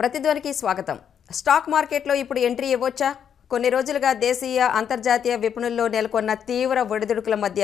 ప్రతిధ్వనికి స్వాగతం. స్టాక్ మార్కెట్లో ఇప్పుడు ఎంట్రీ ఇవ్వచ్చా? కొన్ని రోజులుగా దేశీయ అంతర్జాతీయ విపణుల్లో నెలకొన్న తీవ్ర ఒడిదుడుకుల మధ్య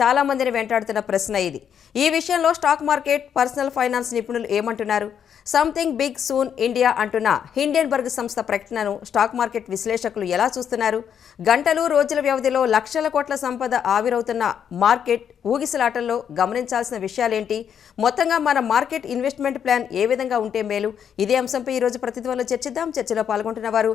చాలా మందిని వెంటాడుతున్న ప్రశ్న ఇది. ఈ విషయంలో స్టాక్ మార్కెట్ పర్సనల్ ఫైనాన్స్ నిపుణులు ఏమంటున్నారు? సంథింగ్ బిగ్ సూన్ ఇండియా అంటున్న హిండెన్బర్గ్ సంస్థ ప్రకటనను స్టాక్ మార్కెట్ విశ్లేషకులు ఎలా చూస్తున్నారు? గంటలు రోజుల వ్యవధిలో లక్షల కోట్ల సంపద ఆవిరవుతున్న మార్కెట్ ఊగిసలాటల్లో గమనించాల్సిన విషయాలేంటి? మొత్తంగా మన మార్కెట్ ఇన్వెస్ట్మెంట్ ప్లాన్ ఏ విధంగా ఉంటే మేలు? ఇదే అంశంపై ఈరోజు ప్రతిధ్వంలో చర్చిద్దాం. చర్చలో పాల్గొంటున్న వారు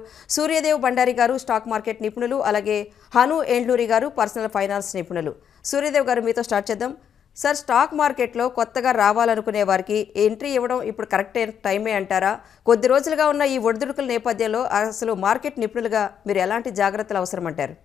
సూర్యదేవ్ బండారి గారు స్టాక్ మార్కెట్ నిపుణులు అలాగే హను ఏండ్లూరి గారు పర్సనల్ ఫైనాన్స్ నిపుణులు. సూర్యదేవ్ గారు మీతో స్టార్ట్ చేద్దాం. సార్ స్టాక్ మార్కెట్లో కొత్తగా రావాలనుకునే వారికి ఎంట్రీ ఇవ్వడం ఇప్పుడు కరెక్ట్ టైమే అంటారా? కొద్ది రోజులుగా ఉన్న ఈ ఒడిదుడుకుల నేపథ్యంలో అసలు మార్కెట్ నిపుణులుగా మీరు ఎలాంటి జాగ్రత్తలు అవసరం అంటారు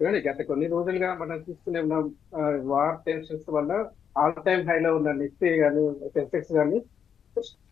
చూడండి గత కొన్ని రోజులుగా మనం చూస్తూనే ఉన్నాం వార్ టెన్షన్స్ వల్ల ఆల్ టైమ్ హైలో ఉన్న నిఫ్టీ కానీ సెన్సెక్స్ కానీ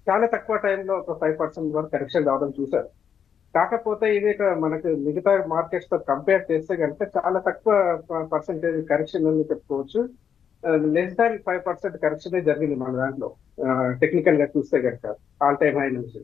చాలా తక్కువ టైంలో ఒక ఫైవ్ పర్సెంట్ వరకు కరెక్షన్ రావడం చూసారు కాకపోతే ఇది మనకు మిగతా మార్కెట్స్తో కంపేర్ చేస్తే కనుక చాలా తక్కువ పర్సెంటేజ్ కరెక్షన్ అని చెప్పుకోవచ్చు. Less than five percent correction జరిగింది మన దాంట్లో. టెక్నికల్గా చూస్తే కనుక ఆల్ టైమ్ హై నుంచి.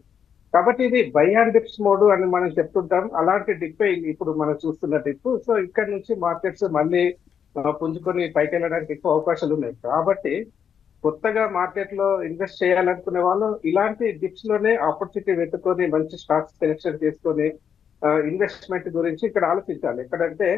కాబట్టి ఇది బై అండ్ డిప్స్ మోడ్ అని మనం చెప్తుంటాం. అలాంటి డిప్ ఇప్పుడు మనం చూస్తున్న డిప్ సో ఇక్కడ నుంచి మార్కెట్స్ మళ్ళీ పుంజుకొని పైకి వెళ్ళడానికి ఎక్కువ అవకాశాలు ఉన్నాయి. కాబట్టి కొత్తగా మార్కెట్లో ఇన్వెస్ట్ చేయాలనుకునే వాళ్ళు ఇలాంటి డిప్స్లోనే ఆపర్చునిటీ వెతుకొని మంచి స్టాక్స్ సెలెక్షన్ చేసుకొని ఇన్వెస్ట్మెంట్ గురించి ఇక్కడ ఆలోచించాలి. ఎక్కడంటే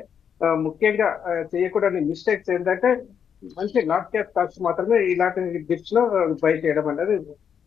ముఖ్యంగా చేయకూడని మిస్టేక్స్ ఏంటంటే మంచి లార్జ్ క్యాప్ స్టాక్స్ మాత్రమే ఇలాంటి డిప్స్లో బై చేయడం అనేది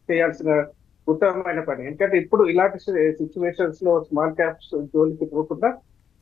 చేయాల్సిన ఉత్తమమైన పని. ఎందుకంటే ఇప్పుడు ఇలాంటి సిచ్యువేషన్స్లో స్మాల్ క్యాప్స్ జోలికి పోకుండా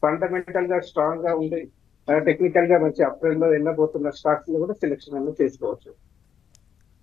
ఫండమెంటల్గా స్ట్రాంగ్గా ఉండి టెక్నికల్గా మంచి అప్రైల్లో వెళ్ళబోతున్న స్టాక్స్లో కూడా సెలెక్షన్ అనేది చేసుకోవచ్చు.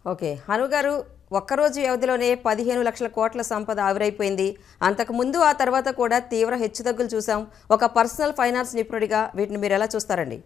ఓకే. హనుగారు ఒక్కరోజు వ్యవధిలోనే పదిహేను లక్షల కోట్ల సంపద ఆవిరైపోయింది. అంతకుముందు ఆ తర్వాత కూడా తీవ్ర హెచ్చుతగ్గులు చూసాం ఒక పర్సనల్ ఫైనాన్స్ నిపుణుడిగా వీటిని మీరు ఎలా చూస్తారండి?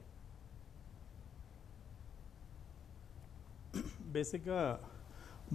బేసిక్గా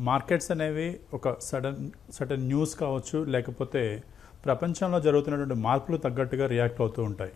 మార్కెట్స్ అనేవి ఒక సడన్ సడన్ న్యూస్ కావచ్చు లేకపోతే ప్రపంచంలో జరుగుతున్నటువంటి మార్పులు తగ్గట్టుగా రియాక్ట్ అవుతూ ఉంటాయి.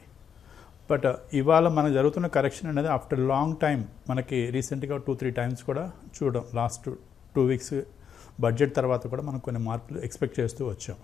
బట్ ఇవాళ మనకు జరుగుతున్న కరెక్షన్ అనేది ఆఫ్టర్ లాంగ్ టైం మనకి రీసెంట్గా టూ త్రీ టైమ్స్ కూడా చూడడం. లాస్ట్ టూ వీక్స్ బడ్జెట్ తర్వాత కూడా మనం కొన్ని మార్పులు ఎక్స్పెక్ట్ చేస్తూ వచ్చాం.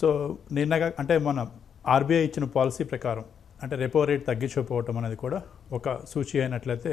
సో నిన్నగా అంటే మన ఆర్బీఐ ఇచ్చిన పాలసీ ప్రకారం అంటే రెపో రేట్ తగ్గించకపోవటం అనేది కూడా ఒక సూచి అయినట్లయితే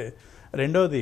రెండోది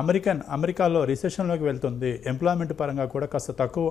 అమెరికన్ అమెరికాలో రిసెషన్లోకి వెళ్తుంది. ఎంప్లాయ్మెంట్ పరంగా కూడా కాస్త తక్కువ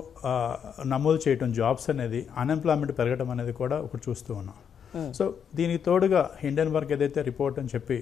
నమోదు చేయటం జాబ్స్ అనేది అన్ఎంప్లాయ్మెంట్ పెరగడం అనేది కూడా ఒకటి చూస్తూ ఉన్నాం. Hmm. సో దీనికి తోడుగా హిండెన్బర్గ్ ఏదైతే రిపోర్ట్ అని చెప్పి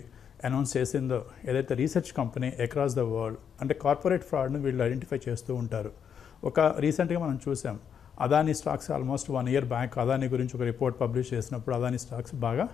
అనౌన్స్ చేసిందో ఏదైతే research company across the world అంటే కార్పొరేట్ ఫ్రాడ్ను వీళ్ళు ఐడెంటిఫై చేస్తూ ఉంటారు. ఒక రీసెంట్గా మనం చూసాం Adani stocks almost one year back Adani గురించి ఒక రిపోర్ట్ పబ్లిష్ చేసినప్పుడు అదానీ స్టాక్స్ బాగా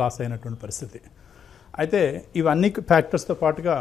లాస్ అయినటువంటి పరిస్థితి. అయితే ఇవన్నీ ఫ్యాక్టర్స్తో పాటుగా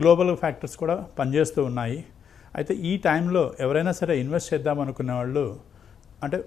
గ్లోబల్ ఫ్యాక్టర్స్ కూడా పనిచేస్తూ ఉన్నాయి. అయితే ఈ టైంలో ఎవరైనా సరే ఇన్వెస్ట్ చేద్దాం అనుకునే వాళ్ళు అంటే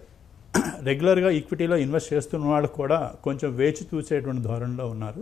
రెగ్యులర్గా ఈక్విటీలో ఇన్వెస్ట్ చేస్తున్న వాళ్ళు కూడా కొంచెం వేచి చూసేటువంటి ధోరణిలో ఉన్నారు.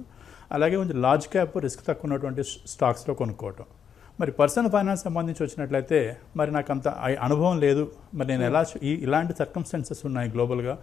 అలాగే కొంచెం లార్జ్ క్యాప్ రిస్క్ తక్కువ ఉన్నటువంటి స్టాక్స్లో కొనుక్కోవటం. మరి పర్సనల్ ఫైనాన్స్ సంబంధించి వచ్చినట్లయితే మరి నాకు అంత అనుభవం లేదు. మరి నేను ఎలా ఇలాంటి సర్కమ్స్టెన్సెస్ ఉన్నాయి గ్లోబల్గా.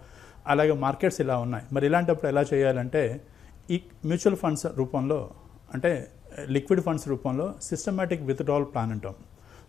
అలాగే మార్కెట్స్ ఇలా ఉన్నాయి. మరి ఇలాంటప్పుడు ఎలా చేయాలంటే ఈ మ్యూచువల్ ఫండ్స్ రూపంలో అంటే లిక్విడ్ ఫండ్స్ రూపంలో సిస్టమేటిక్ విత్డ్రాల్ ప్లాన్ అంటాం.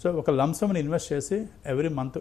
సో ఒక లంసమ్ని ఇన్వెస్ట్ చేసి ఎవ్రీ మంత్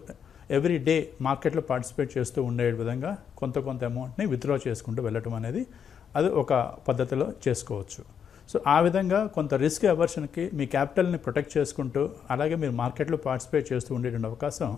ఎవ్రీ డే మార్కెట్లో పార్టిసిపేట్ చేస్తూ ఉండే విధంగా కొంత కొంత అమౌంట్ని విత్డ్రా చేసుకుంటూ వెళ్ళటం అనేది అది ఒక పద్ధతిలో చేసుకోవచ్చు. సో ఆ విధంగా కొంత రిస్క్ అవర్షన్కి మీ క్యాపిటల్ని ప్రొటెక్ట్ చేసుకుంటూ అలాగే మీరు మార్కెట్లో పార్టిసిపేట్ చేస్తూ ఉండేటువంటి అవకాశం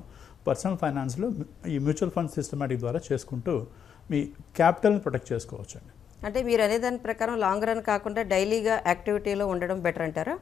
పర్సనల్ ఫైనాన్స్లో ఈ మ్యూచువల్ ఫండ్ సిస్టమేటిక్ ద్వారా చేసుకుంటూ మీ క్యాపిటల్ని ప్రొటెక్ట్ చేసుకోవచ్చు అండి అంటే మీరు అనే దాని ప్రకారం లాంగ్ రన్ కాకుండా డైలీగా యాక్టివిటీలో ఉండడం బెటర్ అంటారా?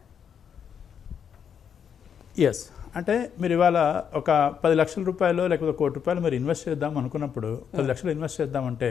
ఎస్ అంటే మీరు ఇవాళ ఒక పది లక్షల రూపాయలు లేకపోతే కోటి రూపాయలు మీరు ఇన్వెస్ట్ చేద్దాం అనుకున్నప్పుడు పది లక్షలు ఇన్వెస్ట్ చేద్దామంటే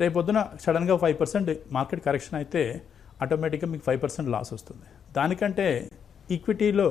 రేపు పొద్దున సడన్గా ఫైవ్ పర్సెంట్ మార్కెట్ కరెక్షన్ అయితే ఆటోమేటిక్గా మీకు ఫైవ్ పర్సెంట్ లాస్ వస్తుంది. దానికంటే ఈక్విటీలో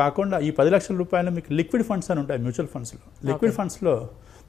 కాకుండా ఈ పది లక్షల రూపాయలు మీకు లిక్విడ్ ఫండ్స్ అని ఉంటాయి మ్యూచువల్ ఫండ్స్లో లిక్విడ్ ఫండ్స్లో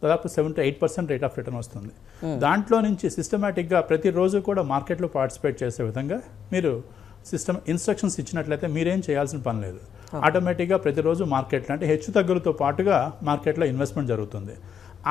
దాదాపు seven to eight percent rate of return వస్తుంది. దాంట్లో నుంచి సిస్టమేటిక్గా ప్రతిరోజు కూడా మార్కెట్లో పార్టిసిపేట్ చేసే విధంగా మీరు సిస్టమ్ ఇన్స్ట్రక్షన్స్ ఇచ్చినట్లయితే మీరేం చేయాల్సిన పని లేదు. ఆటోమేటిక్గా ప్రతిరోజు మార్కెట్లో అంటే హెచ్చు తగ్గులతో పాటుగా మార్కెట్లో ఇన్వెస్ట్మెంట్ జరుగుతుంది.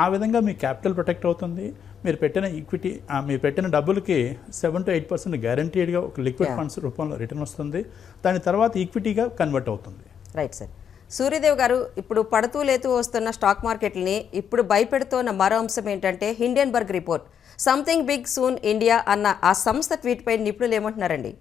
ఆ విధంగా మీ క్యాపిటల్ ప్రొటెక్ట్ అవుతుంది. మీరు పెట్టిన ఈక్విటీ మీరు పెట్టిన డబ్బులకి సెవెన్ టు ఎయిట్ పర్సెంట్ గ్యారంటీడ్గా ఒక లిక్విడ్. ఫండ్స్ రూపంలో రిటర్న్ వస్తుంది. దాని తర్వాత ఈక్విటీగా కన్వర్ట్ అవుతుంది. రైట్ సార్ సూర్యదేవ్ గారు ఇప్పుడు పడుతూ లేతూ వస్తున్న స్టాక్ మార్కెట్ని ఇప్పుడు భయపెడుతోన్న మరో అంశం ఏంటంటే Hindenburg report. Something big soon India అన్న ఆ సంస్థ ట్వీట్పై నిపుణులు ఏమంటున్నారండి?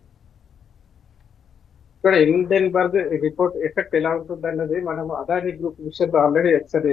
ఇక్కడ ఇండెన్బర్గ్ రిపోర్ట్ ఎఫెక్ట్ ఎలా ఉంటుంది అన్నది మనం అదాని గ్రూప్ విషయంలో ఆల్రెడీ ఒకసారి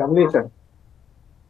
గమనించాం.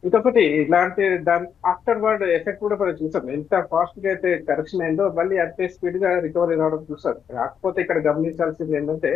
ఇంకొకటి ఇలాంటి దాని ఆఫ్టర్ వర్డ్ ఎఫెక్ట్ కూడా మనం చూసాం. ఎంత ఫాస్ట్గా అయితే కరెక్షన్ అయిందో మళ్ళీ అంతే స్పీడ్గా రికవరీ రావడం చూసాం. కాకపోతే ఇక్కడ గమనించాల్సింది ఏంటంటే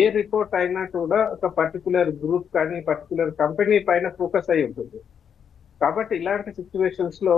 ఏ రిపోర్ట్ అయినా కూడా ఒక పర్టికులర్ గ్రూప్ కానీ పర్టికులర్ కంపెనీ పైన ఫోకస్ అయి ఉంటుంది. కాబట్టి ఇలాంటి సిచ్యువేషన్స్లో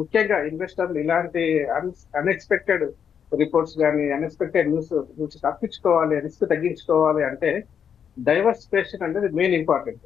ముఖ్యంగా ఇన్వెస్టర్లు ఇలాంటి అన్ఎక్స్పెక్టెడ్ రిపోర్ట్స్ కానీ అన్ఎక్స్పెక్టెడ్ న్యూస్ నుంచి తప్పించుకోవాలి రిస్క్ తగ్గించుకోవాలి అంటే డైవర్సిఫికేషన్ అనేది మెయిన్ ఇంపార్టెంట్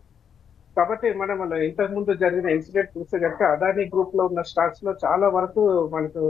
కాబట్టి మనం మన ఇంతకు ముందు జరిగిన ఇన్సిడెంట్ చూస్తే కనుక అదాని గ్రూప్లో ఉన్న స్టాక్స్లో చాలా వరకు మనకు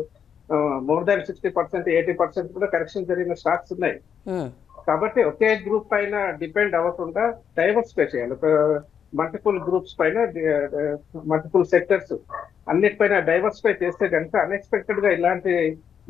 more than sixty percent eighty percent కూడా కరెక్షన్ జరిగిన స్టాక్స్ ఉన్నాయి. కాబట్టి ఒకే గ్రూప్ పైన డిపెండ్ అవ్వకుండా డైవర్సిఫై చేయాలి. మల్టిపుల్ గ్రూప్స్ పైన మల్టిపుల్ సెక్టర్స్ అన్నిటిపైన డైవర్సిఫై చేస్తే కనుక అన్ఎక్స్పెక్టెడ్గా ఇలాంటి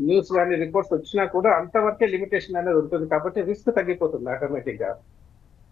న్యూస్ కానీ రిపోర్ట్స్ వచ్చినా కూడా అంతవరకే లిమిటేషన్ అనేది ఉంటుంది కాబట్టి రిస్క్ తగ్గిపోతుంది ఆటోమేటిక్గా.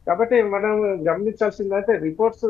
కాబట్టి మనం గమనించాల్సిందంటే రిపోర్ట్స్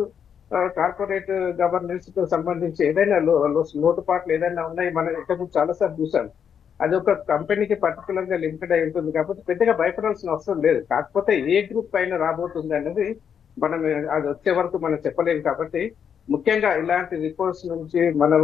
కార్పొరేట్ గవర్నెన్స్కు సంబంధించి ఏదైనా లోటుపాట్లు ఏదైనా ఉన్నాయి మనం ఇంతకుముందు చాలాసార్లు చూసాం. అది ఒక కంపెనీకి పర్టికులర్గా లిమిటెడ్ అయి ఉంటుంది కాబట్టి పెద్దగా భయపడాల్సిన అవసరం లేదు. కాకపోతే ఏ గ్రూప్ పైన రాబోతుంది అనేది మనం అది వచ్చే వరకు మనం చెప్పలేము కాబట్టి ముఖ్యంగా ఇలాంటి రిపోర్ట్స్ నుంచి మనం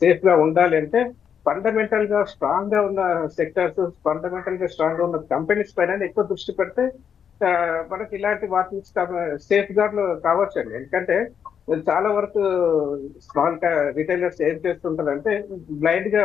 సేఫ్గా ఉండాలి అంటే ఫండమెంటల్గా స్ట్రాంగ్గా ఉన్న సెక్టర్స్ ఫండమెంటల్గా స్ట్రాంగ్గా ఉన్న కంపెనీస్ పైన ఎక్కువ దృష్టి పెడితే మనకి ఇలాంటి వాటి నుంచి సేఫ్ గార్డ్లు కావచ్చు అండి ఎందుకంటే చాలా వరకు స్మాల్ రిటైలర్స్ ఏం చేస్తుంటారంటే బ్లైండ్గా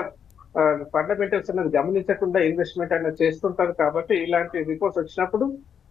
ఫండమెంటల్స్ అనేది గమనించకుండా ఇన్వెస్ట్మెంట్ అనేది చేస్తుంటారు కాబట్టి ఇలాంటి రిపోర్ట్స్ వచ్చినప్పుడు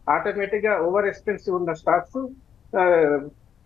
ఆటోమేటిక్గా ఓవర్ ఎక్స్పెన్సివ్ ఉన్న స్టాక్స్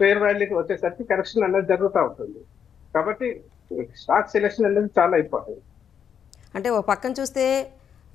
ఫేర్ వాల్యూకి వచ్చేసరికి కరెక్షన్ అనేది జరుగుతూ ఉంటుంది. కాబట్టి స్టాక్ సెలెక్షన్ అనేది చాలా ఇంపార్టెంట్ అంటే ఒక పక్కన చూస్తే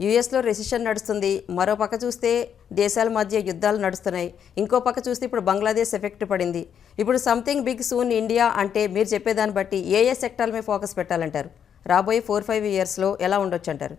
యుఎస్లో రెసిషన్ నడుస్తుంది. మరో పక్క చూస్తే దేశాల మధ్య యుద్ధాలు నడుస్తున్నాయి. ఇంకో పక్క చూస్తే ఇప్పుడు బంగ్లాదేశ్ ఎఫెక్ట్ పడింది. ఇప్పుడు సంథింగ్ బిగ్ సూన్ ఇండియా అంటే మీరు చెప్పేదాన్ని బట్టి ఏ ఏ సెక్టార్ మీద ఫోకస్ పెట్టాలంటారు? రాబోయే ఫోర్ ఫైవ్ ఇయర్స్లో ఎలా ఉండొచ్చు అంటారు?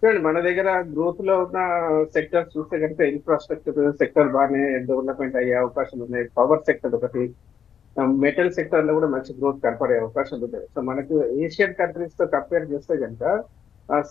చూడండి మన దగ్గర గ్రోత్లో ఉన్న సెక్టర్స్ చూస్తే కనుక ఇన్ఫ్రాస్ట్రక్చర్ సెక్టర్ బాగానే డెవలప్మెంట్ అయ్యే అవకాశాలు ఉన్నాయి. పవర్ సెక్టర్ ఒకటి మెటల్ సెక్టర్లో కూడా మంచి గ్రోత్ కనపడే అవకాశాలు ఉన్నాయి సో మనకు ఏషియన్ కంట్రీస్తో కంపేర్ చేస్తే కనుక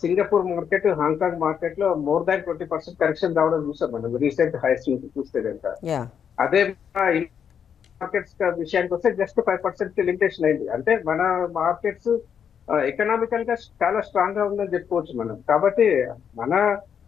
సింగపూర్ మార్కెట్ హాంకాంగ్ మార్కెట్లో more than twenty percent correction రావడం చూసాం మనం. రీసెంట్ హైస్ నుంచి చూస్తే కనుక అదే మార్కెట్స్ విషయానికి వస్తే జస్ట్ ఫైవ్ పర్సెంట్ లిమిటేషన్ అయింది. అంటే మన మార్కెట్స్ ఎకనామికల్గా చాలా స్ట్రాంగ్గా ఉందని చెప్పుకోవచ్చు మనం. కాబట్టి మన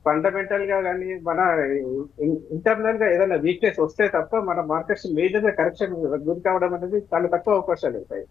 ఫండమెంటల్గా కానీ మన ఇంటర్నల్గా ఏదైనా వీక్నెస్ వస్తే తప్ప మన మార్కెట్స్ మేజర్గా కరెక్షన్ గురి కావడం అనేది చాలా తక్కువ అవకాశాలు ఉంటాయి.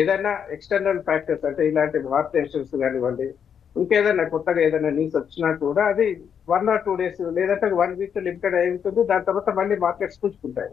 ఏదైనా ఎక్స్టర్నల్ ఫ్యాక్టర్స్ అంటే ఇలాంటి వార్ టెన్షన్స్ కానివ్వండి ఇంకేదైనా కొత్తగా ఏదైనా న్యూస్ వచ్చినా కూడా అది వన్ ఆర్ టూ డేస్ లేదంటే వన్ వీక్ లిమిటెడ్ అయి ఉంటుంది. దాని తర్వాత మళ్ళీ మార్కెట్స్ పుంజుకుంటాయి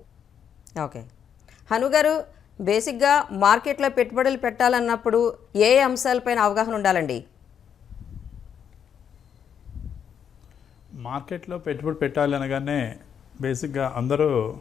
ఓకే. హను గారు బేసిక్గా మార్కెట్లో పెట్టుబడులు పెట్టాలన్నప్పుడు ఏ ఏ అంశాలపైన అవగాహన ఉండాలండి? మార్కెట్లో పెట్టుబడి పెట్టాలి అనగానే బేసిక్గా అందరూ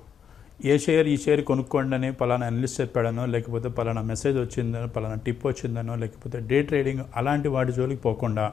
ఏ షేర్ ఈ షేర్ కొనుక్కోండి అని పలానా అనలిస్ట్ చెప్పాడనో లేకపోతే పలానా మెసేజ్ వచ్చిందనో పలానా టిప్ వచ్చిందనో లేకపోతే డే ట్రేడింగ్ అలాంటి వాటి జోలికి పోకుండా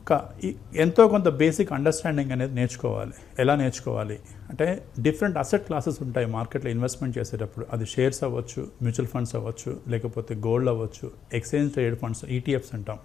ఒక ఎంతో కొంత బేసిక్ అండర్స్టాండింగ్ అనేది నేర్చుకోవాలి. ఎలా నేర్చుకోవాలి? అంటే డిఫరెంట్ అసెట్ క్లాసెస్ ఉంటాయి మార్కెట్లో ఇన్వెస్ట్మెంట్ చేసేటప్పుడు. అది షేర్స్ అవ్వచ్చు మ్యూచువల్ ఫండ్స్ అవ్వచ్చు లేకపోతే గోల్డ్ అవ్వచ్చు ఎక్స్చేంజ్ ట్రేడ్ ఫండ్స్ ఈటీఎఫ్స్ అంటాం.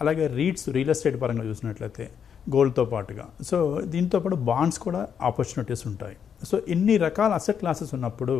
అలాగే రీట్స్ రియల్ ఎస్టేట్ పరంగా చూసినట్లయితే గోల్డ్తో పాటుగా. సో దీంతో పాటు బాండ్స్ కూడా ఆపర్చునిటీస్ ఉంటాయి. సో ఇన్ని రకాల అసెట్ క్లాసెస్ ఉన్నప్పుడు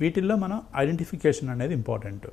వీటిల్లో మనం ఐడెంటిఫికేషన్ అనేది ఇంపార్టెంట్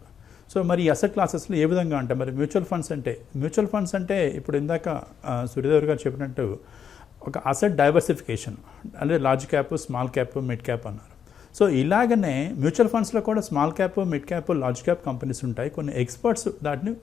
సో మరి ఈ అసెట్ క్లాసెస్లో ఏ విధంగా అంటే మరి మ్యూచువల్ ఫండ్స్ అంటే మ్యూచువల్ ఫండ్స్ అంటే ఇప్పుడు ఇందాక ఆ, సూర్యదేవ్ గారు చెప్పినట్టు ఒక అసెట్ డైవర్సిఫికేషన్ అంటే large cap small cap mid cap అన్నారు. సో ఇలాగనే మ్యూచువల్ ఫండ్స్లో కూడా small cap mid cap large cap companies ఉంటాయి. కొన్ని ఎక్స్పర్ట్స్ దాటిని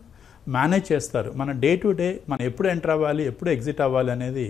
మేనేజ్ చేస్తారు. మన డే టు డే మనం ఎప్పుడు ఎంటర్ అవ్వాలి ఎప్పుడు ఎగ్జిట్ అవ్వాలి అనేది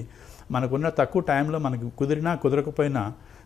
మనకున్న తక్కువ టైంలో మనకు కుదిరినా కుదరకపోయినా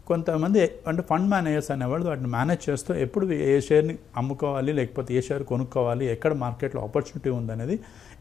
కొంతమంది అంటే ఫండ్ మేనేజర్స్ అనేవాళ్ళు వాటిని మేనేజ్ చేస్తూ ఎప్పుడు ఏ షేర్ని అమ్ముకోవాలి లేకపోతే ఏ షేర్ కొనుక్కోవాలి ఎక్కడ మార్కెట్లో ఆపర్చునిటీ ఉందనేది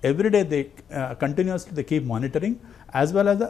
everyday they continuously they keep monitoring as well as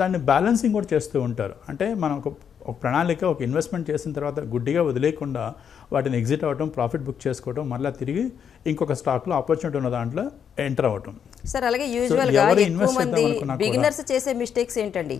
దాన్ని బ్యాలెన్సింగ్ కూడా చేస్తూ ఉంటారు. అంటే మనం ఒక ఒక ప్రణాళిక ఒక ఇన్వెస్ట్మెంట్ చేసిన తర్వాత గుడ్డిగా వదిలేయకుండా వాటిని ఎగ్జిట్ అవ్వటం ప్రాఫిట్ బుక్ చేసుకోవటం మళ్ళీ తిరిగి ఇంకొక స్టాక్లో ఆపర్చునిటీ ఉన్న దాంట్లో ఎంటర్ అవ్వటం. సార్ అలాగే యూజువల్గా ఎక్కువ మంది బిగినర్స్ చేసే మిస్టేక్స్ ఏంటండి?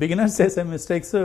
బిగినర్స్ చేసే మిస్టేక్స్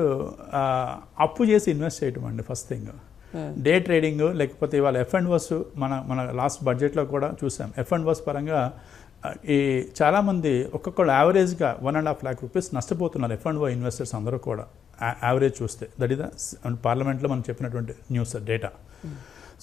అప్పు చేసి ఇన్వెస్ట్ చేయటం అండి ఫస్ట్ థింగ్ డే ట్రేడింగ్ లేకపోతే ఇవాళ ఎఫ్ అండ్ వస్ మన మన లాస్ట్ బడ్జెట్లో కూడా చూసాం. ఎఫ్ అండ్ వస్ పరంగా ఈ చాలామంది ఒక్కొక్కళ్ళు యావరేజ్గా one and half lakh rupees నష్టపోతున్నారు ఎఫ్ అండ్ ఓ ఇన్వెస్టర్స్ అందరూ కూడా. యావరేజ్ చూస్తే. దట్ ఈస్ పార్లమెంట్లో మనం చెప్పినటువంటి న్యూస్ డేటా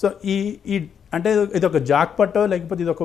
సో ఈ ఈ అంటే ఇది ఒక జాక్ పట్టో లేకపోతే ఇది ఒక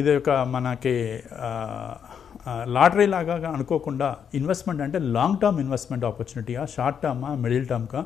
ఇది ఒక మనకి లాటరీ లాగా అనుకోకుండా ఇన్వెస్ట్మెంట్ అంటే లాంగ్ టర్మ్ ఇన్వెస్ట్మెంట్ ఆపర్చునిటీయా షార్ట్ టర్మా మిడిల్ టర్మ్గా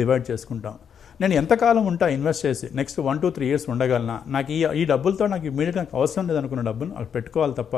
డివైడ్ చేసుకుంటాం. నేను ఎంతకాలం ఉంటా ఇన్వెస్ట్ చేసి next one two three years ఉండగలనా? నాకు ఈ ఈ డబ్బులతో నాకు ఇమీడియట్ నాకు అవసరం లేదనుకున్న డబ్బును అక్కడ పెట్టుకోవాలి తప్ప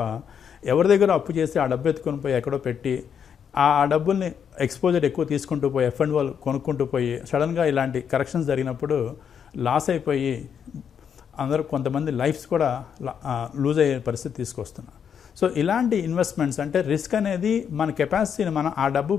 ఎవరి దగ్గర అప్పు చేసి ఆ డబ్బు ఎత్తుకొని పోయి ఎక్కడో పెట్టి ఆ డబ్బుల్ని ఎక్స్పోజర్ ఎక్కువ తీసుకుంటూ పోయి ఎఫ్ అండ్ వాళ్ళు కొనుక్కుంటూ పోయి సడన్గా ఇలాంటి కరెక్షన్స్ జరిగినప్పుడు లాస్ అయిపోయి అందరూ కొంతమంది లైఫ్స్ కూడా లూజ్ అయ్యే పరిస్థితి తీసుకొస్తున్నారు సో ఇలాంటి ఇన్వెస్ట్మెంట్స్ అంటే రిస్క్ అనేది మన కెపాసిటీని మనం ఆ డబ్బు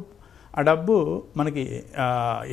ఆ డబ్బు మనకి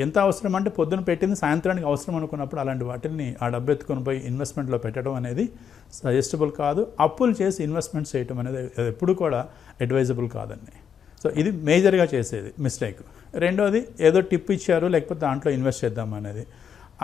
ఎంత అవసరం అంటే పొద్దున పెట్టింది సాయంత్రానికి అవసరం అనుకున్నప్పుడు అలాంటి వాటిని ఆ డబ్బు ఎత్తుకొని పోయి ఇన్వెస్ట్మెంట్లో పెట్టడం అనేది సజెస్టబుల్ కాదు. అప్పులు చేసి ఇన్వెస్ట్మెంట్ చేయడం అనేది ఎప్పుడు కూడా అడ్వైజబుల్ కాదండి. సో ఇది మేజర్గా చేసేది మిస్టేక్. రెండోది ఏదో టిప్ ఇచ్చారు లేకపోతే దాంట్లో ఇన్వెస్ట్ చేద్దాం అనేది.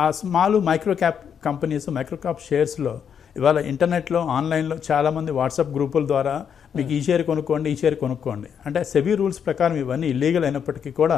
ఆ small micro cap companies micro cap షేర్స్లో ఇవాళ ఇంటర్నెట్లో ఆన్లైన్లో చాలామంది వాట్సాప్ గ్రూపుల ద్వారా మీకు ఈ షేర్ కొనుక్కోండి ఈ షేర్ కొనుక్కోండి. అంటే సెబీ రూల్స్ ప్రకారం ఇవన్నీ ఇల్లీగల్ అయినప్పటికీ కూడా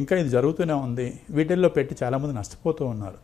ఇంకా ఇది జరుగుతూనే ఉంది. వీటిల్లో పెట్టి చాలామంది నష్టపోతూ ఉన్నారు.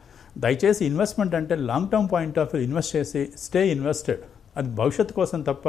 దయచేసి ఇన్వెస్ట్మెంట్ అంటే long term point of view invest చేసి స్టే ఇన్వెస్టెడ్. అది భవిష్యత్తు కోసం తప్ప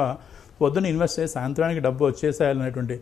పొద్దున్న ఇన్వెస్ట్ చేసి సాయంత్రానికి డబ్బు వచ్చేసేయాలనేటువంటి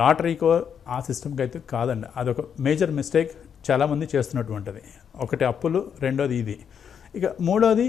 లాటరీకో ఆ సిస్టమ్కి అయితే కాదండి. అదొక మేజర్ మిస్టేక్ చాలామంది చేస్తున్నటువంటిది. ఒకటి అప్పులు రెండోది ఇది. ఇక మూడోది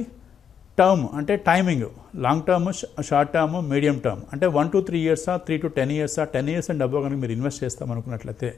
టర్మ్ అంటే timing long term short term medium term. అంటే వన్ టు త్రీ ఇయర్సా త్రీ టు టెన్ ఇయర్సా టెన్ ఇయర్స్ అండ్ డబ్బు కనుక మీరు ఇన్వెస్ట్ చేస్తాం అనుకున్నట్లయితే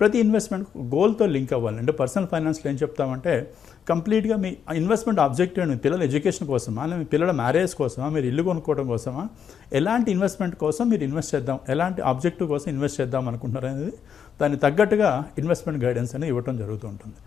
ప్రతి ఇన్వెస్ట్మెంట్ గోల్తో లింక్ అవ్వాలి. అంటే పర్సనల్ ఫైనాన్స్లో ఏం చెప్తామంటే కంప్లీట్గా మీ ఇన్వెస్ట్మెంట్ ఆబ్జెక్టివ్ మీ పిల్లల ఎడ్యుకేషన్ కోసమా? లేదా మీ పిల్లల మ్యారేజ్ కోసమా? మీరు ఇల్లు కొనుక్కోవడం కోసమా? ఎలాంటి ఇన్వెస్ట్మెంట్ కోసం మీరు ఇన్వెస్ట్ చేద్దాం ఎలాంటి ఆబ్జెక్టివ్ కోసం ఇన్వెస్ట్ చేద్దాం అనుకుంటున్నారు అనేది దానికి తగ్గట్టుగా ఇన్వెస్ట్మెంట్ గైడెన్స్ అనేది ఇవ్వడం జరుగుతూ ఉంటుంది.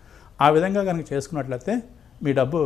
ఆ విధంగా కనుక చేసుకున్నట్లయితే మీ డబ్బు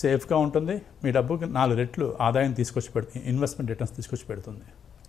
సేఫ్గా ఉంటుంది. మీ డబ్బుకి నాలుగు రెట్లు ఆదాయం తీసుకొచ్చి పెడుతుంది. ఇన్వెస్ట్మెంట్ రిటర్న్స్ తీసుకొచ్చి పెడుతుంది.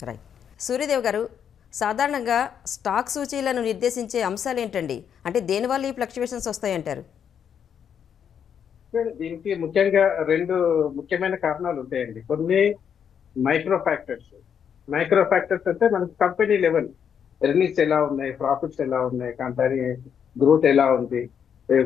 రైట్. సూర్యదేవ్ గారు సాధారణంగా స్టాక్ సూచీలను నిర్దేశించే అంశాలు ఏంటండి? అంటే దేనివల్ల ఈ ఫ్లక్చువేషన్స్ వస్తాయంటారు? దీనికి ముఖ్యంగా రెండు ముఖ్యమైన కారణాలు ఉంటాయండి. కొన్ని మైక్రో ఫ్యాక్టర్స్ మైక్రో ఫ్యాక్టర్స్ అంటే మనకి కంపెనీ లెవెల్. ఎర్నింగ్స్ ఎలా ఉన్నాయి? ప్రాఫిట్స్ ఎలా ఉన్నాయి? కంపెనీ గ్రోత్ ఎలా ఉంది?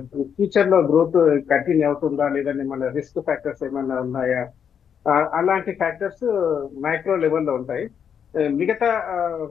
ఫ్యూచర్లో గ్రోత్ కంటిన్యూ అవుతుందా లేదంటే మన రిస్క్ ఫ్యాక్టర్స్ ఏమైనా ఉన్నాయా? అలాంటి ఫ్యాక్టర్స్ మైక్రో లెవెల్లో ఉంటాయి. మిగతా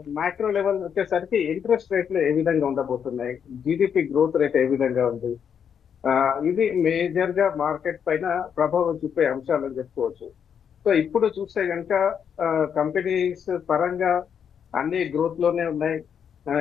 మైక్రో లెవెల్ వచ్చేసరికి ఇంట్రెస్ట్ రేట్లు ఏ విధంగా ఉండబోతున్నాయి? జీడిపి గ్రోత్ రేట్ ఏ విధంగా ఉంది? ఆ, ఇది మేజర్గా మార్కెట్ పైన ప్రభావం చూపే అంశాలని చెప్పుకోవచ్చు. సో ఇప్పుడు చూస్తే కనుక కంపెనీస్ పరంగా అన్ని గ్రోత్లోనే ఉన్నాయి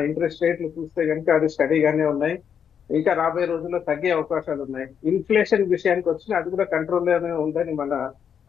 ఇంట్రెస్ట్ రేట్లు చూస్తే కనుక అది స్టడీగానే ఉన్నాయి. ఇంకా రాబోయే రోజుల్లో తగ్గే అవకాశాలు ఉన్నాయి. ఇన్ఫ్లేషన్ విషయానికి వచ్చిన అది కూడా కంట్రోల్లోనే ఉందని మన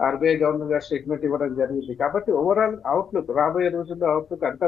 ఆర్బీఐ గవర్నర్ గారు స్టేట్మెంట్ ఇవ్వడం జరిగింది. కాబట్టి ఓవరాల్ అవుట్లుక్ రాబోయే రోజుల్లో అవుట్లుక్ అంత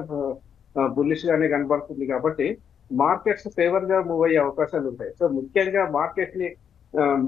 బుల్లిష్ గానే కనబడుతుంది కాబట్టి మార్కెట్స్ ఫేవర్గా మూవ్ అయ్యే అవకాశాలు ఉంటాయి. సో ముఖ్యంగా మార్కెట్ని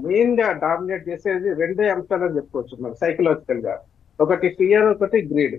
మెయిన్గా డామినేట్ చేసేది రెండే అంశాలని చెప్పుకోవచ్చు మనం సైకలాజికల్గా. ఒకటి ఫియర్ ఒకటి గ్రీడ్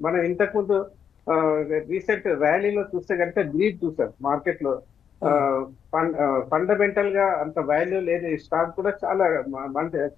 మనం ఇంతకుముందు రీసెంట్ ర్యాలీలో చూస్తే కనుక గ్రీడ్ చూసాం మార్కెట్లో ఫండమెంటల్గా అంత వాల్యూ లేని స్టాక్ కూడా చాలా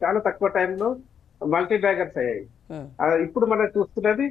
చాలా తక్కువ టైంలో మల్టీ బ్యాగర్స్ అయ్యాయి. ఇప్పుడు మనం చూస్తున్నది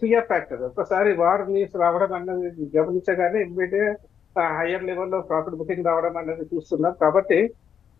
ఫియర్ ఫ్యాక్టర్ ఒకసారి వార్ న్యూస్ రావడం అన్నది గమనించగానే ఇమ్మీడియట్ హయ్యర్ లెవెల్లో ప్రాఫిట్ బుకింగ్ రావడం అనేది చూస్తున్నాం. కాబట్టి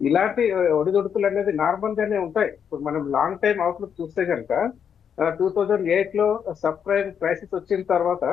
ఇలాంటి ఒడిదుడుకులు అనేది నార్మల్ గానే ఉంటాయి. ఇప్పుడు మనం లాంగ్ టైం అవుట్లుక్ చూస్తే కనుక టూ థౌజండ్ ఎయిట్లో సబ్ ప్రైమ్ క్రైసిస్ వచ్చిన తర్వాత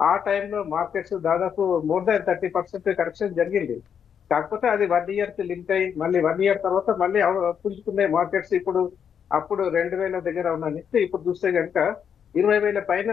ఆ టైంలో మార్కెట్స్ దాదాపు more than thirty percent correction జరిగింది. కాకపోతే అది వన్ ఇయర్కి లింక్ అయ్యి మళ్ళీ వన్ ఇయర్ తర్వాత మళ్ళీ అవ- పుంజుకునే మార్కెట్స్ ఇప్పుడు అప్పుడు రెండు వేల దగ్గర ఉన్న నిఫ్టీ ఇప్పుడు చూస్తే కనుక ఇరవై వేల పైన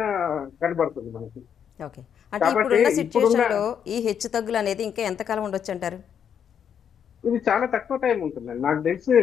కనబడుతుంది మనకి. ఓకే. అంటే ఇప్పుడున్న ఈ హెచ్చు తగ్గులు అనేది ఇంకా ఎంతకాలం ఉండొచ్చు అంటారు ఇది చాలా తక్కువ టైం ఉంటుందండి. నాకు తెలిసి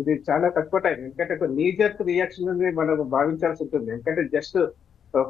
ఇది చాలా తక్కువ టైం. ఎందుకంటే నీజర్ రియాక్షన్ అని మనం భావించాల్సి ఉంటుంది. ఎందుకంటే జస్ట్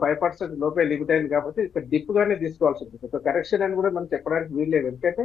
ఫైవ్ పర్సెంట్ లోపే లిమిట్ అయింది కాబట్టి ఇక్కడ డిప్ గానే తీసుకోవాల్సి ఉంటుంది. ఒక కరెక్షన్ అని కూడా మనం చెప్పడానికి వీల్లేదు ఎందుకంటే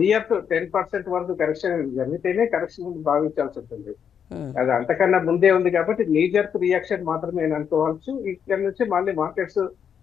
నియర్ టు టెన్ పర్సెంట్ వరకు కరెక్షన్ జరిగితేనే కరెక్షన్ భావించాల్సి ఉంటుంది. ఉమ్, అది అంతకన్నా ముందే ఉంది కాబట్టి మేజర్ రియాక్షన్ మాత్రమే నేను అనుకోవచ్చు. ఇక్కడ నుంచి మళ్ళీ మార్కెట్స్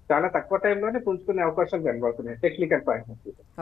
చాలా తక్కువ టైంలోనే పుంజుకునే అవకాశాలు కనబడుతున్నాయి టెక్నికల్ పాయింట్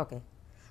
ఓకే.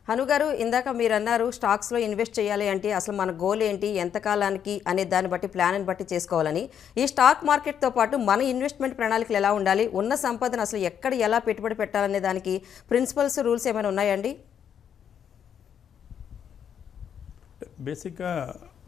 హనుగారు ఇందాక మీరు అన్నారు స్టాక్స్లో ఇన్వెస్ట్ చేయాలి అంటే అసలు మన గోల్ ఏంటి ఎంత కాలానికి అనే దాన్ని బట్టి ప్లాన్ని బట్టి చేసుకోవాలని. ఈ స్టాక్ మార్కెట్తో పాటు మన ఇన్వెస్ట్మెంట్ ప్రణాళికలు ఎలా ఉండాలి ఉన్న సంపదను అసలు ఎక్కడ ఎలా పెట్టుబడి పెట్టాలనే దానికి ప్రిన్సిపల్స్ రూల్స్ ఏమైనా ఉన్నాయండి బేసిక్గా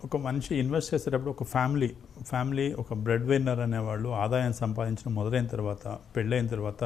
ఒక మనిషి ఇన్వెస్ట్ చేసేటప్పుడు ఒక ఫ్యామిలీ ఫ్యామిలీ ఒక బ్రెడ్ విన్నర్ అనేవాళ్ళు ఆదాయం సంపాదించడం మొదలైన తర్వాత పెళ్ళైన తర్వాత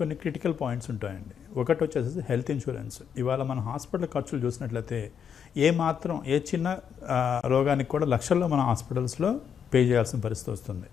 కొన్ని క్రిటికల్ పాయింట్స్ ఉంటాయండి. ఒకటి వచ్చేసి హెల్త్ ఇన్సూరెన్స్ ఇవాళ మన హాస్పిటల్ ఖర్చులు చూసినట్లయితే ఏ మాత్రం ఏ చిన్న రోగానికి కూడా లక్షల్లో మన హాస్పిటల్స్లో పే చేయాల్సిన పరిస్థితి వస్తుంది.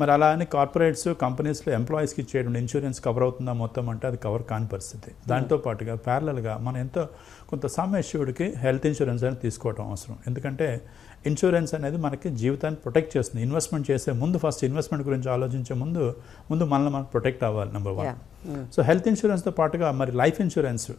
మరి అలా అని కార్పొరేట్స్ కంపెనీస్లో ఎంప్లాయీస్కి ఇచ్చేటువంటి ఇన్సూరెన్స్ కవర్ అవుతుందా మొత్తం అంటే అది కవర్ కాని పరిస్థితి. దాంతో పాటుగా ప్యారలల్గా మనం ఎంతో కొంత సమ్ ఎష్యూర్డ్కి హెల్త్ ఇన్సూరెన్స్ అనేది తీసుకోవడం అవసరం. ఎందుకంటే ఇన్సూరెన్స్ అనేది మనకి జీవితాన్ని ప్రొటెక్ట్ చేస్తుంది. ఇన్వెస్ట్మెంట్ చేసే ముందు ఫస్ట్ ఇన్వెస్ట్మెంట్ గురించి ఆలోచించే ముందు ముందు మనల్ని మనం ప్రొటెక్ట్ అవ్వాలి నెంబర్ వన్. సో హెల్త్ ఇన్సూరెన్స్తో పాటుగా మరి లైఫ్ ఇన్సూరెన్స్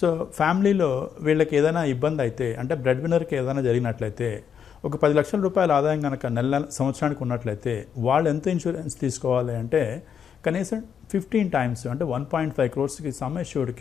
సో ఫ్యామిలీలో వీళ్ళకి ఏదైనా ఇబ్బంది అయితే అంటే బ్రెడ్ విన్నర్కి ఏదైనా జరిగినట్లయితే ఒక పది లక్షల రూపాయల ఆదాయం కనుక నెల నెల సంవత్సరానికి ఉన్నట్లయితే వాళ్ళు ఎంత ఇన్సూరెన్స్ తీసుకోవాలి అంటే కనీసం ఫిఫ్టీన్ టైమ్స్ అంటే వన్ పాయింట్ ఫైవ్ క్రోర్స్కి సమ్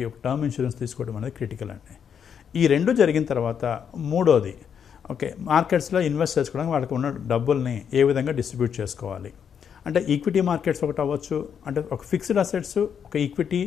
ఒక టర్మ్ ఇన్సూరెన్స్ తీసుకోవడం అనేది క్రిటికల్ అండి. ఈ రెండు జరిగిన తర్వాత మూడోది ఓకే మార్కెట్స్లో ఇన్వెస్ట్ చేసుకోవడానికి వాళ్ళకి ఉన్న డబ్బుల్ని ఏ విధంగా డిస్ట్రిబ్యూట్ చేసుకోవాలి? అంటే ఈక్విటీ మార్కెట్స్ ఒకటి అవ్వచ్చు అంటే ఒక ఫిక్స్డ్ అసెట్స్ ఒక ఈక్విటీ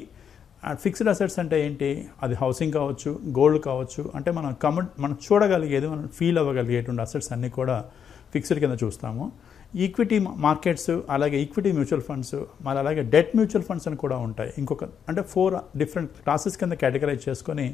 ఫిక్స్డ్ అసెట్స్ అంటే ఏంటి? అది హౌసింగ్ కావచ్చు గోల్డ్ కావచ్చు అంటే మనం కమ మనం చూడగలిగేది మనం ఫీల్ అవ్వగలిగేటువంటి అసెట్స్ అన్నీ కూడా ఫిక్స్డ్ కింద చూస్తాము. ఈక్విటీ మార్కెట్స్ అలాగే ఈక్విటీ మ్యూచువల్ ఫండ్స్ మరి అలాగే డెట్ మ్యూచువల్ ఫండ్స్ అని కూడా ఉంటాయి. ఇంకొక అంటే ఫోర్ డిఫరెంట్ క్లాసెస్ కింద కేటగరైజ్ చేసుకొని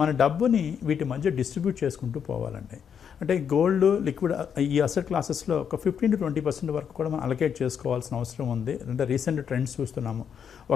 మన డబ్బుని వీటి మధ్య డిస్ట్రిబ్యూట్ చేసుకుంటూ పోవాలండి. అంటే గోల్డ్ లిక్విడ్ ఈ అసెట్ క్లాసెస్లో ఒక ఫిఫ్టీన్ టు ట్వంటీ పర్సెంట్ వరకు కూడా మనం అలకేట్ చేసుకోవాల్సిన అవసరం ఉంది. అంటే రీసెంట్ ట్రెండ్స్ చూస్తున్నాము.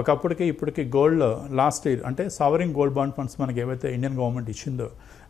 ఒకప్పటికి ఇప్పటికి గోల్డ్ లాస్ట్ ఇయర్ అంటే సావరింగ్ గోల్డ్ బాండ్ ఫండ్స్ మనకి ఏవైతే ఇండియన్ గవర్నమెంట్ ఇచ్చిందో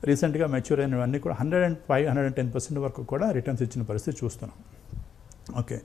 రీసెంట్గా మెచ్యూర్ అయినవన్నీ కూడా hundred and five hundred and ten percent వరకు కూడా రిటర్న్స్ ఇచ్చిన పరిస్థితి చూస్తున్నాం. ఓకే.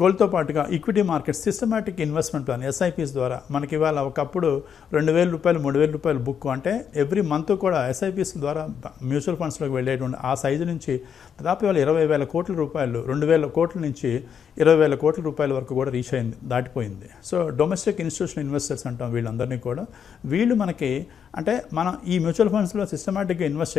గోల్డ్తో పాటుగా equity market systematic investment plan SIPs ద్వారా మనకి ఇవాళ ఒకప్పుడు రెండు వేల రూపాయలు మూడు వేల రూపాయలు బుక్ అంటే ఎవ్రీ మంత్ కూడా ఎస్ఐపిస్ ద్వారా మ్యూచువల్ ఫండ్స్లోకి వెళ్ళేటువంటి ఆ సైజు నుంచి దాదాపు ఇవాళ ఇరవై వేల కోట్ల రూపాయలు రెండు వేల కోట్ల నుంచి ఇరవై వేల కోట్ల రూపాయల వరకు కూడా రీచ్ అయింది దాటిపోయింది. సో డొమెస్టిక్ ఇన్స్టిట్యూషన్ ఇన్వెస్టర్స్ అంటాం వీళ్ళందరినీ కూడా. వీళ్ళు మనకి అంటే మనం ఈ మ్యూచువల్ ఫండ్స్లో సిస్టమాటిక్గా ఇన్వెస్ట్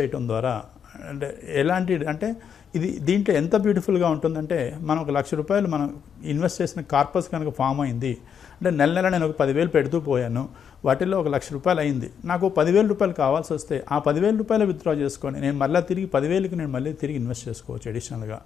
చేయడం ద్వారా అంటే ఎలాంటి అంటే ఇది దీంట్లో ఎంత బ్యూటిఫుల్గా ఉంటుందంటే మనం ఒక లక్ష రూపాయలు మనం ఇన్వెస్ట్ చేసిన కార్పస్ కనుక ఫామ్ అయింది. అంటే నెల నెల నేను ఒక పదివేలు పెడుతూ పోయాను. వాటిల్లో ఒక లక్ష రూపాయలు అయింది. నాకు పదివేల రూపాయలు కావాల్సి వస్తే ఆ పదివేల రూపాయలు విత్డ్రా చేసుకొని నేను మళ్ళీ తిరిగి పదివేలకి నేను మళ్ళీ తిరిగి ఇన్వెస్ట్ చేసుకోవచ్చు అడిషనల్గా.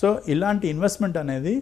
సో ఇలాంటి ఇన్వెస్ట్మెంట్ అనేది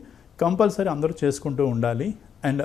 కంపల్సరీ అందరూ చేసుకుంటూ ఉండాలి. అండ్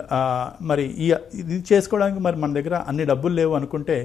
మరి ఈ ఇది చేసుకోవడానికి మరి మన దగ్గర అన్ని డబ్బులు లేవు అనుకుంటే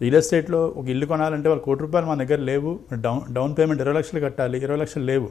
రియల్ ఎస్టేట్లో ఒక ఇల్లు కొనాలంటే వాళ్ళు కోటి రూపాయలు మన దగ్గర లేవు. డౌన్ డౌన్ పేమెంట్ ఇరవై లక్షలు కట్టాలి ఇరవై లక్షలు లేవు.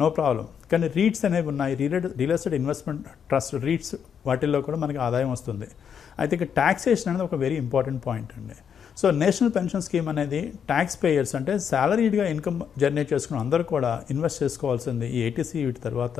No problem. కానీ రీట్స్ అనేవి ఉన్నాయి. Real real estate investment trust REITs వాటిల్లో కూడా మనకి ఆదాయం వస్తుంది. అయితే ఇక ట్యాక్సేషన్ అనేది ఒక వెరీ ఇంపార్టెంట్ పాయింట్ అండి. సో నేషనల్ పెన్షన్ స్కీమ్ అనేది ట్యాక్స్ పేయర్స్ అంటే శాలరీడ్గా ఇన్కమ్ జనరేట్ చేసుకున్న అందరూ కూడా ఇన్వెస్ట్ చేసుకోవాల్సింది ఈ ఏటీసీ వీటి తర్వాత.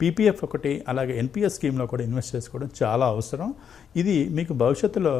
పీపీఎఫ్ ఒకటి అలాగే ఎన్పిఎస్ స్కీమ్లో కూడా ఇన్వెస్ట్ చేసుకోవడం చాలా అవసరం. ఇది మీకు భవిష్యత్తులో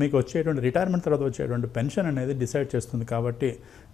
మీకు వచ్చేటువంటి రిటైర్మెంట్ తర్వాత వచ్చేటువంటి పెన్షన్ అనేది డిసైడ్ చేస్తుంది కాబట్టి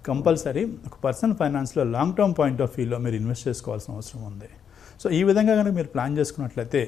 కంపల్సరీ ఒక పర్సనల్ ఫైనాన్స్లో లాంగ్ టర్మ్ పాయింట్ ఆఫ్ వ్యూలో మీరు ఇన్వెస్ట్ చేసుకోవాల్సిన అవసరం ఉంది. సో ఈ విధంగా కనుక మీరు ప్లాన్ చేసుకున్నట్లయితే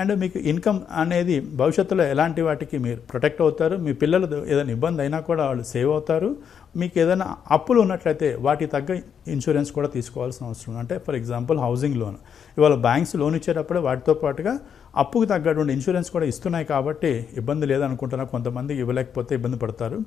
అండ్ మీకు ఇన్కమ్ అనేది భవిష్యత్తులో ఎలాంటి వాటికి మీరు ప్రొటెక్ట్ అవుతారు మీ పిల్లలు ఏదైనా ఇబ్బంది అయినా కూడా వాళ్ళు సేవ్ అవుతారు మీకు ఏదైనా అప్పులు ఉన్నట్లయితే వాటి తగ్గ ఇన్సూరెన్స్ కూడా తీసుకోవాల్సిన అవసరం అంటే ఫర్ ఎగ్జాంపుల్ హౌసింగ్ లోన్ ఇవాళ బ్యాంక్స్ లోన్ ఇచ్చేటప్పుడు వాటితో పాటుగా అప్పుకు తగ్గటువంటి ఇన్సూరెన్స్ కూడా ఇస్తున్నాయి కాబట్టి ఇబ్బంది లేదనుకుంటున్నా కొంతమంది ఇవ్వలేకపోతే ఇబ్బంది పడతారు.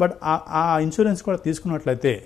బట్ ఆ- ఇన్సూరెన్స్ కూడా తీసుకున్నట్లయితే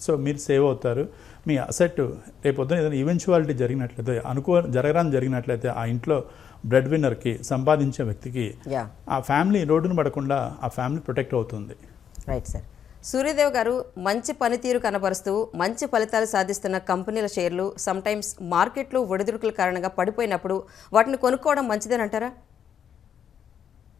సో మీరు సేవ్ అవుతారు. మీ అసెట్ రేపొద్దున ఏదైనా ఈవెన్చువాలిటీ జరిగినట్లయితే అనుకో జరగరాని జరిగినట్లయితే ఆ ఇంట్లో బ్రెడ్ విన్నర్కి సంపాదించే వ్యక్తికి ఆ ఫ్యామిలీ రోడ్డును పడకుండా ఆ ఫ్యామిలీ ప్రొటెక్ట్ అవుతుంది. Right sir. సూర్యదేవ్ గారు మంచి పనితీరు కనబరుస్తూ మంచి ఫలితాలు సాధిస్తున్న కంపెనీల షేర్లు సమ్టైమ్స్ మార్కెట్లో ఒడిదుడుకుల కారణంగా పడిపోయినప్పుడు వాటిని కొనుక్కోవడం మంచిదేనంటారా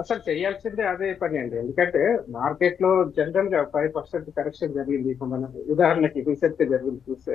అసలు చేయాల్సిందే అదే పని అండి. ఎందుకంటే మార్కెట్లో జనరల్గా ఫైవ్ పర్సెంట్ కరెక్షన్ జరిగింది. మన ఉదాహరణకి రీసెంట్ జరిగింది చూస్తే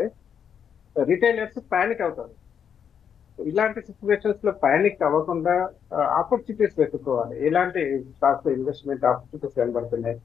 రిటైలర్స్ పానిక్ అవుతారు. ఇలాంటి సిచ్యువేషన్స్లో పానిక్ అవ్వకుండా ఆపర్చునిటీస్ వెతుక్కోవాలి. ఎలాంటి స్టాక్స్ ఇన్వెస్ట్మెంట్ ఆపర్చునిటీస్ కనబడుతున్నాయి?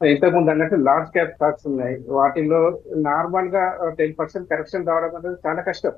ఇంతకుముందు అన్నట్టు లార్జ్ క్యాప్ స్టాక్స్ ఉన్నాయి. వాటిలో నార్మల్గా టెన్ పర్సెంట్ కరెక్షన్ రావడం అనేది చాలా కష్టం.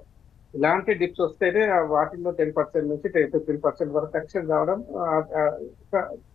ఇలాంటి డిప్స్ వస్తేనే ఆ వాటిల్లో టెన్ పర్సెంట్ నుంచి టెన్ ఫిఫ్టీన్ పర్సెంట్ వరకు కరెక్షన్ రావడం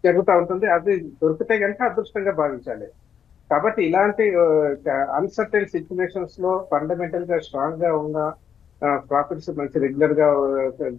జరుగుతూ ఉంటుంది. అది దొరికితే కనుక అదృష్టంగా భావించాలి. కాబట్టి ఇలాంటి అన్సర్టైన్ సిచ్యువేషన్స్లో ఫండమెంటల్గా స్ట్రాంగ్గా ఉన్న ప్రాఫిట్స్ మంచి రెగ్యులర్గా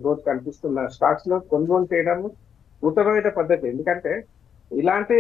గ్రోత్ కనిపిస్తున్న స్టాక్స్లో కొనుగోలు చేయడం ఉత్తమమైన పద్ధతి. ఎందుకంటే ఇలాంటి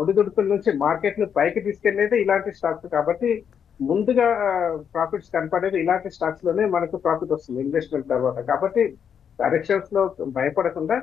ఒడిదుడుకుల నుంచి మార్కెట్ను పైకి తీసుకెళ్ళేది ఇలాంటి స్టాక్స్ కాబట్టి ముందుగా ప్రాఫిట్స్ కనపడేది ఇలాంటి స్టాక్స్లోనే మనకు ప్రాఫిట్ వస్తుంది ఇన్వెస్ట్మెంట్ తర్వాత. కాబట్టి కరెక్షన్స్లో భయపడకుండా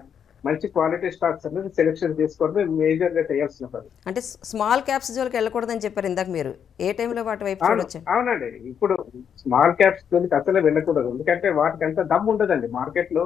మంచి క్వాలిటీ స్టాక్స్ అనేది సెలెక్షన్ చేసుకోవడం మేజర్గా చేయాల్సిన పని. అంటే స్మాల్ క్యాప్స్ జోలికి వెళ్ళకూడదని చెప్పారు ఇందాక మీరు. ఏ టైంలో వాటి వైపు అవునండి. ఇప్పుడు స్మాల్ క్యాప్స్ జోలికి అసలే వెళ్ళకూడదు. ఎందుకంటే వాటికి అంత దమ్ ఉండదండి మార్కెట్లో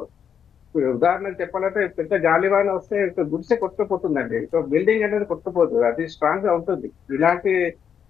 ఉదాహరణకు చెప్పాలంటే పెద్ద గాలివాన వస్తే గుడిసె కొట్టుకుపోతుందండి. సో బిల్డింగ్ అనేది కొట్టుకుపోతుంది. అది స్ట్రాంగ్గా ఉంటుంది. ఇలాంటి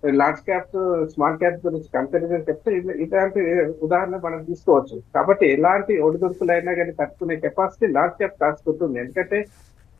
లార్జ్ క్యాప్స్ స్మాల్ క్యాప్స్ గురించి కంపారిజన్ చెప్తే ఇలాంటి ఉదాహరణ మనం తీసుకోవచ్చు. కాబట్టి ఎలాంటి ఒడిదుడుకులైనా కానీ తట్టుకునే కెపాసిటీ లార్జ్ క్యాప్ కాసుకుంటుంది ఎందుకంటే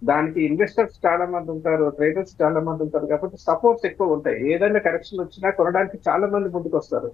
దానికి ఇన్వెస్టర్స్ చాలా మంది ఉంటారు ట్రేడర్స్ చాలా మంది ఉంటారు కాబట్టి సపోర్ట్స్ ఎక్కువ ఉంటాయి. ఏదైనా కరెక్షన్ వచ్చినా కొనడానికి చాలా మంది ముందుకు వస్తారు.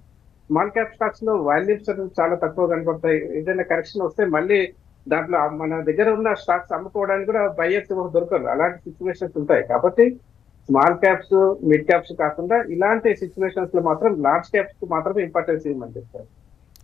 స్మాల్ క్యాప్ స్టాక్స్లో వాల్యూస్ చాలా తక్కువ కనపడతాయి ఏదైనా కరెక్షన్ వస్తే మళ్ళీ దాంట్లో మన దగ్గర ఉన్న స్టాక్స్ అమ్ముకోవడానికి కూడా బయ్యర్స్ దొరకరు. అలాంటి సిచ్యువేషన్స్ ఉంటాయి. కాబట్టి స్మాల్ క్యాప్స్ మిడ్ క్యాప్స్ కాకుండా ఇలాంటి సిచ్యువేషన్స్లో మాత్రం లార్జ్ క్యాప్స్కు మాత్రమే ఇంపార్టెన్స్ ఇవ్వమని చెప్తారు.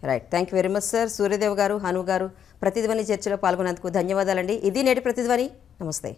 Right thank you very much sir Suryadev garu Hanu garu ప్రతిధ్వని చర్చలో పాల్గొన్నందుకు ధన్యవాదాలండి. ఇది నేటి ప్రతిధ్వని. నమస్తే.